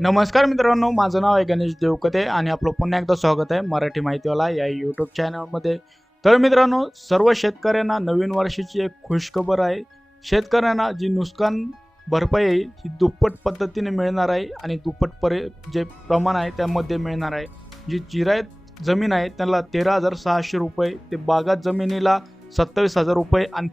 नमस्कार मित्रांनो माझं नाव आहे गणेश देवकते आणि आपलं पुन्हा एकदा स्वागत आहे मराठी माहितीवाला या यूट्यूब चॅनलमध्ये तर मित्रांनो सर्व शेतकऱ्यांना नवीन वर्षाची एक खुशखबर आहे. शेतकऱ्यांना जी नुकसान भरपाई आहे ही दुप्पट पद्धतीने मिळणार आहे आणि दुप्पट परे जे प्रमाण आहे त्यामध्ये मिळणार आहे. जी जिरायत जमीन आहे त्यांना तेरा हजार सहाशे रुपये ते बागात जमिनीला सत्तावीस हजार रुपये आणि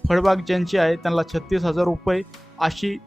फळबाग ज्यांची आहे त्यांना छत्तीस हजार रुपये अशी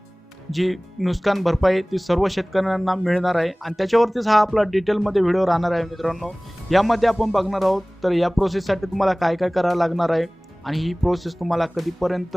जी नुकसान भरपाई आहे ती सर्व शेतकऱ्यांना मिळणार आहे. आणि त्याच्यावरतीच हा आपला डिटेलमध्ये व्हिडिओ राहणार आहे मित्रांनो. यामध्ये आपण बघणार आहोत तर या प्रोसेससाठी तुम्हाला काय काय करावं लागणार आहे आणि ही प्रोसेस तुम्हाला कधीपर्यंत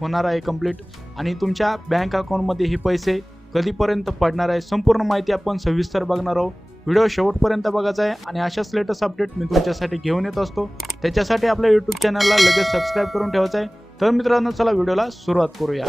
होणार आहे कंप्लीट आणि तुमच्या बँक अकाउंटमध्ये हे पैसे कधीपर्यंत पडणार आहे संपूर्ण माहिती आपण सविस्तर बघणार आहोत. व्हिडिओ शेवटपर्यंत बघायचा आहे आणि अशाच लेटेस्ट अपडेट मी तुमच्यासाठी घेऊन येत असतो. त्याच्यासाठी आपल्या यूट्यूब चॅनलला लगेच सबस्क्राईब करून ठेवायचं आहे. तर मित्रांनो चला व्हिडिओला सुरुवात करूया.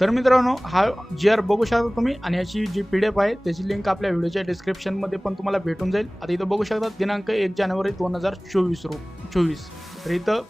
तर मित्रांनो हा जी आर बघू शकता तुम्ही आणि याची जी पी डी एफ आहे त्याची लिंक आपल्या व्हिडिओच्या डिस्क्रिप्शनमध्ये पण तुम्हाला भेटून जाईल. आता इथं बघू शकता दिनांक एक जानेवारी दोन हजार चोवीस रो चोवीस. तर इथं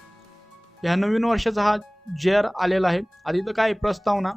ह्या नवीन वर्षाचा हा जे आर आलेला आहे. आता इथं काय आहे? प्रस्तावना.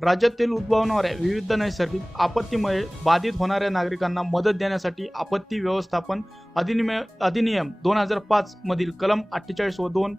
राज्यातील उद्भवणाऱ्या विविध नैसर्गिक आपत्तीमुळे बाधित होणाऱ्या नागरिकांना मदत देण्यासाठी आपत्ती व्यवस्थापन अधिनियम अधिनियम दोन हजार पाच मधील कलम अठ्ठेचाळीस व दोन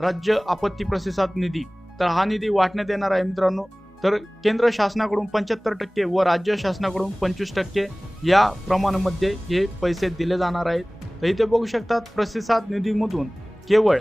राज्य आपत्ती प्रतिसाद निधी. तर हा निधी वाटण्यात येणार आहे मित्रांनो. तर केंद्र शासनाकडून पंच्याहत्तर टक्के व राज्य शासनाकडून पंचवीस टक्के या प्रमाणामध्ये हे पैसे दिले जाणार आहेत. तर इथे बघू शकतात प्रतिसाद निधीमधून केवळ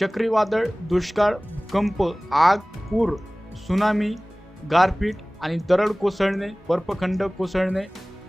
चक्रीवादळ दुष्काळ भूकंप आग पूर सुनामी गारपीट आणि दरड कोसळणे बर्फखंड कोसळणे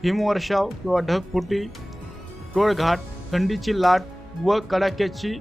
हिमवर्षाव किंवा ढगफुटी टोळघाट थंडीची लाट व कडाक्याची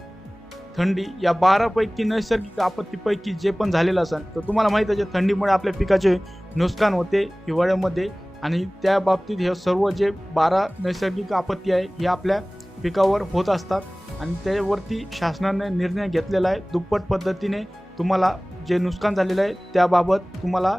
थंडी या बारापैकी नैसर्गिक आपत्तीपैकी जे पण झालेलं असेल तर तुम्हाला माहीत आहे थंडीमुळे आपल्या पिकाचे नुकसान होते हिवाळ्यामध्ये आणि त्या बाबतीत हे सर्व जे बारा नैसर्गिक आपत्ती आहे हे आपल्या पिकावर होत असतात. आणि त्यावरती शासनाने निर्णय घेतलेला आहे. दुप्पट पद्धतीने तुम्हाला जे नुकसान झालेलं आहे त्याबाबत तुम्हाला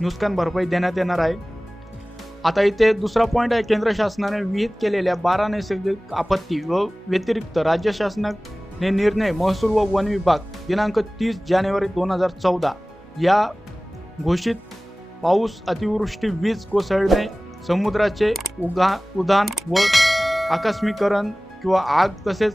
नुकसान भरपाई देण्यात येणार आहे. आता इथे दुसरा पॉईंट आहे केंद्र शासनाने विहित केलेल्या बारा नैसर्गिक आपत्ती व व्यतिरिक्त राज्य हे निर्णय महसूल व वन विभाग दिनांक तीस जानेवारी दोन हजार चौदा या घोषित पाऊस अतिवृष्टी वीज कोसळणे समुद्राचे उगा उदान व आकस्मीकरण किंवा आग तसेच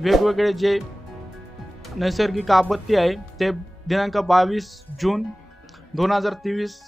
वेगवेगळे जे नैसर्गिक आपत्ती आहे ते दिनांक बावीस जून दोन हजार तेवीस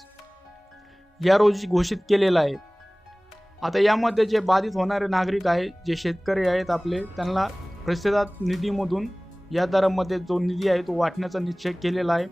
या रोजी घोषित केलेलं आहे. आता यामध्ये जे बाधित होणारे नागरिक आहे जे शेतकरी आहेत आपले त्यांना प्रतिसाद निधीमधून या दरामध्ये जो निधी आहे तो वाटण्याचा निश्चय केलेला आहे.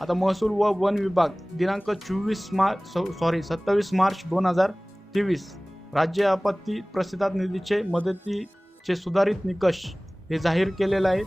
आता महसूल व वन विभाग दिनांक चोवीस मार्च सॉरी सत्तावीस मार्च दोन हजार तेवीस राज्य आपत्ती प्रतिसाद निधीचे मदतीचे सुधारित निकष हे जाहीर केलेलं आहे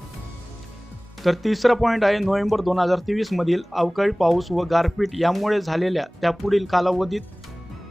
तर तिसरा पॉईंट आहे नोव्हेंबर दोन हजार तेवीसमधील अवकाळी पाऊस व गारपीट यामुळे झालेल्या त्यापुढील कालावधीत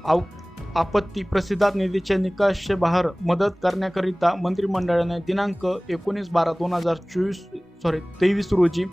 अव आपत्ती प्रसिद्धात निधीचे निकष बाहेर मदत करण्याकरिता मंत्रिमंडळाने दिनांक एकोणीस बारा दोन हजार चोवीस सॉरी तेवीस रोजी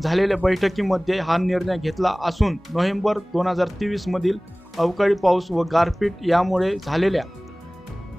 झालेल्या बैठकीमध्ये हा निर्णय घेतला असून नोव्हेंबर दोन हजार तेवीसमधील अवकाळी पाऊस व गारपीट यामुळे झालेल्या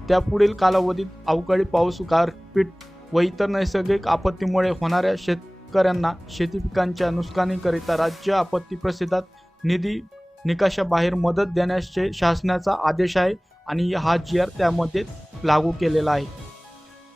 त्यापुढील कालावधीत अवकाळी पाऊस गारपीट व इतर नैसर्गिक आपत्तीमुळे होणाऱ्या शेतकऱ्यांना शेती पिकांच्या नुकसानीकरिता राज्य आपत्ती प्रसिद्धात निधी निकषाबाहेर मदत देण्याचे शासनाचा आदेश आहे आणि हा जी आर त्यामध्ये लागू केलेला आहे.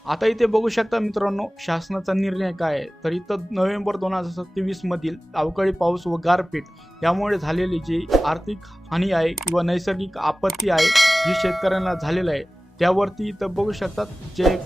आता इथे बघू शकता मित्रांनो शासनाचा निर्णय काय आहे? तर इथं नोव्हेंबर दोन हजार तेवीसमधील अवकाळी पाऊस व गारपीट यामुळे झालेली जी आर्थिक हानी आहे किंवा नैसर्गिक आपत्ती आहे जी शेतकऱ्यांना झालेलं आहे त्यावरती इथं बघू शकतात जे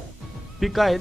पिकं आहेत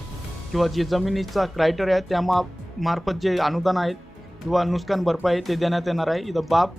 किंवा जे जमिनीचा क्रायटेरिया आहे त्या मा मार्फत जे अनुदान आहेत किंवा नुकसान भरपाई ते देण्यात येणार आहे. इथं बाब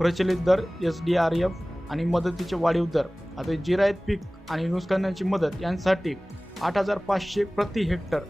प्रचलित दर एस डी आर एफ आणि मदतीचे वाढीव दर. आता जिरायत पीक आणि नुकसानाची मदत यांसाठी आठ हजार पाचशे प्रति हेक्टर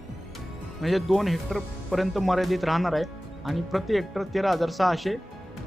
म्हणजे दोन हेक्टरपर्यंत मर्यादित राहणार आहे आणि प्रति हेक्टर तेरा हजार सहाशे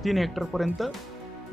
तीन हेक्टरपर्यंत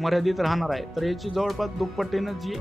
मर्यादित राहणार आहे. तर याची जवळपास दुप्पटीनं जी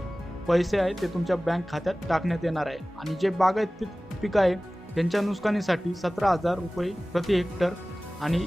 पैसे आहे ते तुमच्या बँक खात्यात टाकण्यात येणार आहे. आणि जे बागायत पीक पीक आहे त्यांच्या नुकसानीसाठी सतरा हजार रुपये प्रति हेक्टर आणि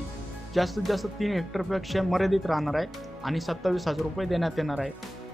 जास्तीत जास्त तीन हेक्टरपेक्षा मर्यादित राहणार आहे आणि सत्तावीस हजार रुपये देण्यात येणार आहे.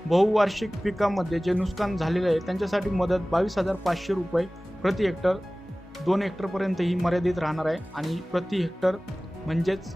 बहुवार्षिक पिकामध्ये जे नुकसान झालेलं आहे त्यांच्यासाठी मदत बावीस हजार पाचशे रुपये प्रति हेक्टर दोन हेक्टरपर्यंत ही मर्यादित राहणार आहे आणि प्रति हेक्टर म्हणजेच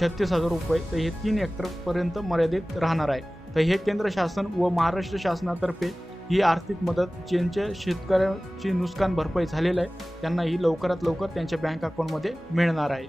छत्तीस हजार रुपये. तर हे तीन हेक्टरपर्यंत मर्यादित राहणार आहे. तर हे केंद्र शासन व महाराष्ट्र शासनातर्फे ही आर्थिक मदत ज्यांच्या शेतकऱ्यांची नुकसान भरपाई झालेलं आहे त्यांना ही लवकरात लवकर त्यांच्या बँक अकाउंटमध्ये मिळणार आहे.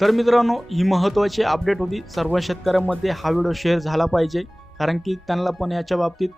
तर मित्रांनो ही महत्त्वाची अपडेट होती. सर्व शेतकऱ्यांमध्ये हा व्हिडिओ शेअर झाला पाहिजे. कारण की त्यांना पण याच्या बाबतीत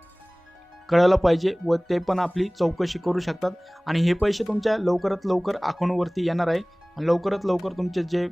कळलं पाहिजे व ते पण आपली चौकशी करू शकतात. आणि हे पैसे तुमच्या लवकरात लवकर अकाउंटवरती येणार आहे. आणि लवकरात लवकर तुमचे जे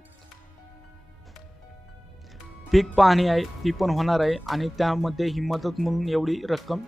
पीक पाहणी आहे ती पण होणार आहे. आणि त्यामध्ये ही मदत म्हणून एवढी रक्कम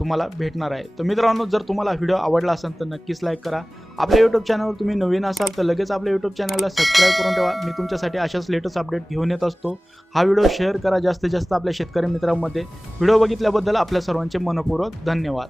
तुम्हाला भेटणार आहे. तर मित्रांनो जर तुम्हाला व्हिडिओ आवडला असेल तर नक्कीच लाईक करा. आपल्या यूट्यूब चॅनलवर तुम्ही नवीन असाल तर लगेच आपल्या यूट्यूब चॅनलला सबस्क्राईब करून ठेवा. मी तुमच्यासाठी अशाच लेटेस्ट अपडेट घेऊन येत असतो. हा व्हिडिओ शेअर करा जास्तीत जास्त आपल्या शेतकरी मित्रांमध्ये. व्हिडिओ बघितल्याबद्दल आपल्या सर्वांचे मनपूर्वक धन्यवाद.